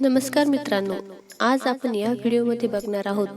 नमस्कार मित्रांनो आज आपण या व्हिडिओमध्ये बघणार आहोत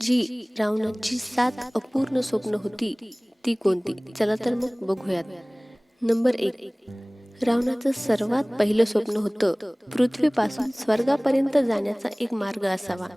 जी रावणाची सात अपूर्ण स्वप्न होती ती कोणती? चला तर मग बघूयात. नंबर एक रावणाचं सर्वात पहिलं स्वप्न होतं पृथ्वीपासून स्वर्गापर्यंत जाण्याचा एक मार्ग असावा.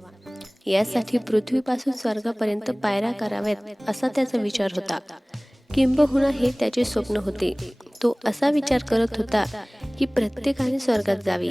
यासाठी पृथ्वीपासून स्वर्गापर्यंत पायऱ्या कराव्यात असा त्याचा विचार होता. किंबहुना हे त्याचे स्वप्न होते. तो असा विचार करत होता की प्रत्येकाने स्वर्गात जावे.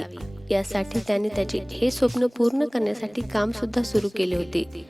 यासाठी त्याने त्याचे हे स्वप्न पूर्ण करण्यासाठी काम सुद्धा सुरू केले होते.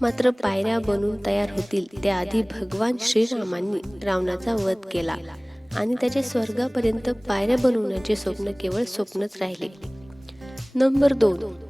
मात्र पायऱ्या बनून तयार होतील त्याआधी भगवान श्रीरामांनी रावणाचा वध केला आणि त्याचे स्वर्गापर्यंत पायऱ्या बनवण्याचे स्वप्न केवळ स्वप्नच राहिले. नंबर दोन.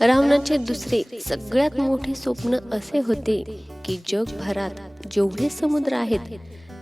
रावणाचे दुसरे सगळ्यात मोठे स्वप्न असे होते की जगभरात जेवढे समुद्र आहेत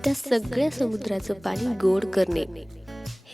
त्या सगळ्या समुद्राचं पाणी गोड करणे.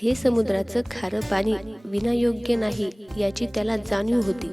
हे समुद्राचं खारं पाणी विनायोग्य नाही याची त्याला जाणीव होती.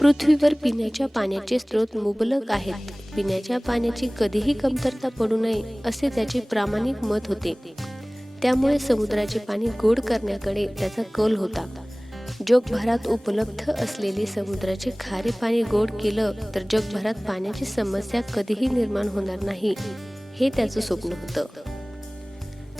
पृथ्वीवर पिण्याच्या पाण्याचे स्रोत मुबलक आहेत. पिण्याच्या पाण्याची कधीही कमतरता पडू नये असे त्याचे प्रामाणिक मत होते. त्यामुळे समुद्राचे पाणी गोड करण्याकडे त्याचा कल होता. जगभरात उपलब्ध असलेले समुद्राचे खारे पाणी गोड केलं तर जगभरात पाण्याची समस्या कधीही निर्माण होणार नाही हे त्याचं स्वप्न होतं.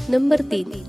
नंबर तीन.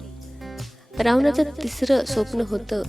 रावणाचं तिसरं स्वप्न होतं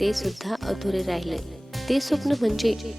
ते सुद्धा अधुरे राहिले. ते स्वप्न म्हणजे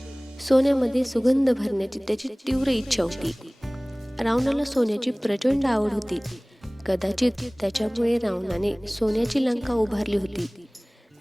सोन्यामध्ये सुगंध भरण्याची त्याची तीव्र इच्छा होती. रावणाला सोन्याची प्रचंड आवड होती. कदाचित त्याच्यामुळे रावणाने सोन्याची लंका उभारली होती.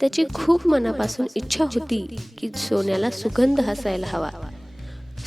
त्याची खूप मनापासून इच्छा होती की सोन्याला सुगंध हसायला हवा.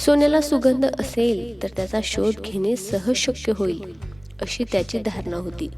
सोन्याला सुगंध असेल तर त्याचा शोध घेणे सहज शक्य होईल अशी त्याची धारणा होती.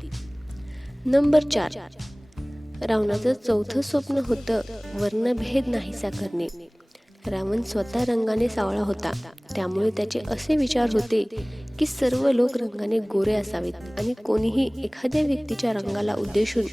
नंबर चार. रावणाचं चौथं स्वप्न होतं वर्णभेद नाहीसा करणे. रावण स्वतः रंगाने सावळा होता. त्यामुळे त्याचे असे विचार होते की सर्व लोक रंगाने गोरे असावेत आणि कोणीही एखाद्या व्यक्तीच्या रंगाला उद्देशून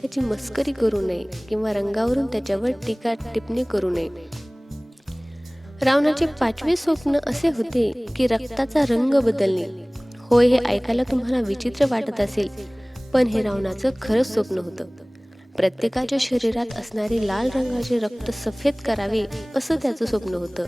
त्याची मस्करी करू नये किंवा रंगावरून त्याच्यावर टीका टिप्पणी करू नये. रावणाचे पाचवे स्वप्न असे होते की रक्ताचा रंग बदलणे. होय हे ऐकायला तुम्हाला विचित्र वाटत असेल पण हे रावणाचं खरंच स्वप्न होतं. प्रत्येकाच्या शरीरात असणारे लाल रंगाचे रक्त सफेद करावे असं त्याचं स्वप्न होतं.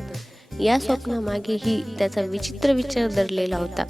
या स्वप्नामागेही त्याचा विचित्र विचार दडलेला होता.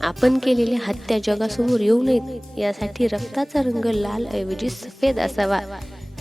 आपण केलेल्या हत्या जगासमोर येऊ नयेत यासाठी रक्ताचा रंग लाल ऐवजी सफेद असावा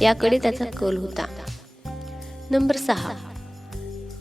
याकडे त्याचा कल होता. नंबर सहा.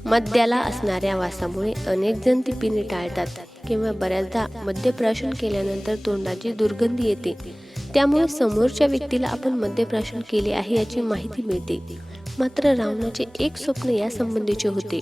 मद्याला असणाऱ्या वासामुळे अनेक जण ती पिणे टाळतात किंवा बऱ्याचदा मद्यप्राशन केल्यानंतर तोंडाची दुर्गंधी येते. त्यामुळे समोरच्या व्यक्तीला आपण मद्यप्राशन केले आहे याची माहिती मिळते. मात्र रावणाचे एक स्वप्न या संबंधीचे होते.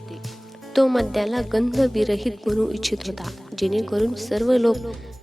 तो मद्याला गंध विरहित बनवू इच्छित होता जेणेकरून सर्व लोक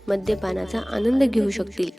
मद्यपानाचा आनंद घेऊ शकतील.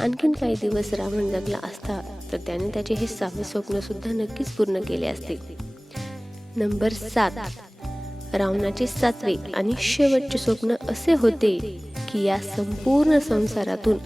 आणखीन काही दिवस रावण जगला असता तर त्याने त्याचे हे सहावे स्वप्न सुद्धा नक्कीच पूर्ण केले असते. नंबर सात. रावणाचे सातवे आणि शेवटचे स्वप्न असे होते की या संपूर्ण संसारातून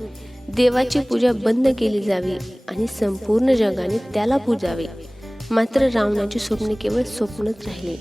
देवाची पूजा बंद केली जावी आणि संपूर्ण जगाने त्याला पूजावे. मात्र रावणाची स्वप्ने केवळ स्वप्नच राहिले.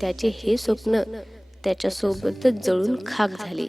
त्याचे हे स्वप्न त्याच्यासोबतच जळून खाक झाले.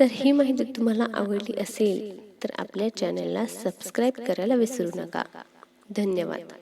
तर ही माहिती तुम्हाला आवडली असेल तर आपल्या चॅनलला सबस्क्राईब करायला विसरू नका. धन्यवाद.